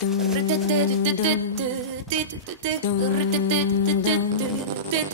I had a dream like this before. Everyone around me shouted more. We wanna be to be understood.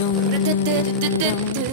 Open your minds. The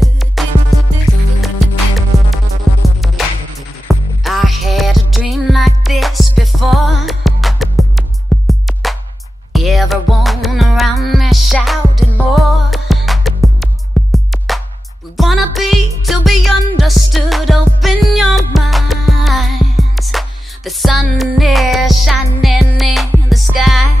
shining in the sky.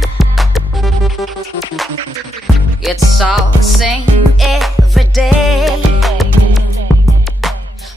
It's all the same every day.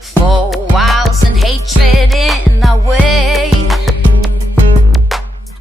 For wiles and hatred in our way.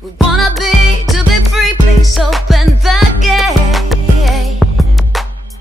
We wanna be to be free, please open the gate.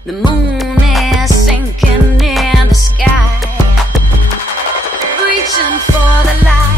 The moon is sinking in the sky. Reaching for the light,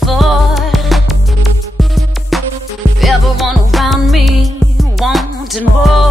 before. Everyone around me wanting more.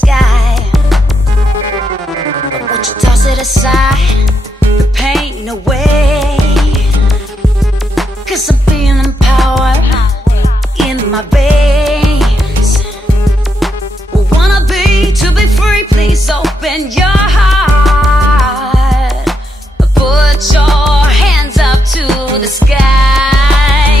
Your hands up to the sky.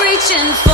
Reaching for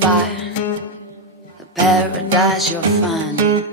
fire. The paradise you're finding.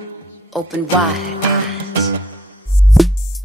Open wide eyes.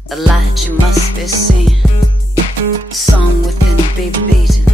The light you must be seeing. Song within be beating.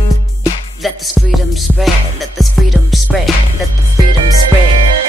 Let this freedom spread. Let this freedom spread. Let the freedom spread.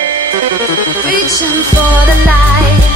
Reaching for the light,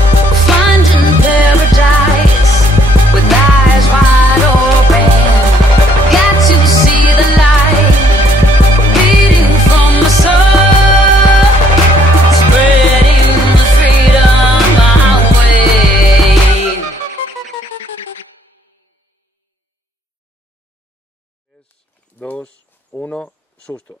dos, uno, susto.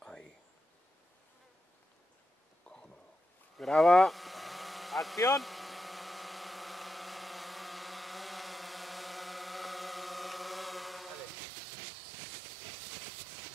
Ahí. Graba. Acción.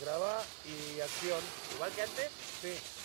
Graba y acción. Igual que antes. Sí.